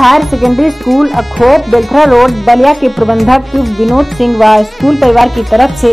Higher secondary school Akhop Belthara road, Ballia के प्रबंधक विनोद सिंह व स्कूल परिवार की तरफ़ से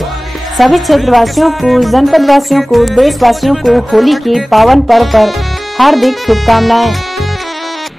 सभी क्षेत्रवासियों को जनपद वासियों को, देशवासियों को होली के पावन पर्व पर हार्दिक शुभकामनाएँ।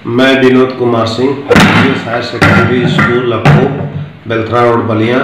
मैं Vinod Kumar Singh higher secondary school Akhop, Belthara road, Ballia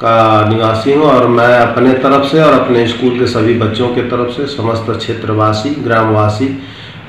का निवासी हूँ और मैं अपने तरफ़ से और अपने स्कूल के सभी बच्चों के तरफ़ से, समस्त क्षेत्रवासी, ग्रामवासी,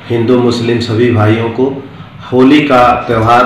हिंदू, मुस्लिम सभी भाइयों को होली का त्यौहार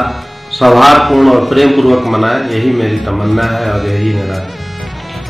सौहार्दपूर्ण और प्रेम पूर्वक मनाएँ, यही मेरी तमन्ना है और यही मेरा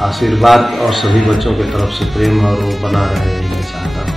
आशीर्वाद और सभी बच्चों की तरफ़ से प्रेम और वो बना रहे यही मैं चाहता हूँ।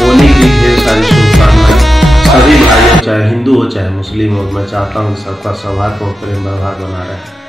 होली की ढेर सारी शुभकामनाएँ। सभी भाइयों, चाहे हिंदू हो, चाहे मुस्लिम हो, मैं चाहता हूँ सबका सौहार्द प्रेम व्यवहार बना रहे।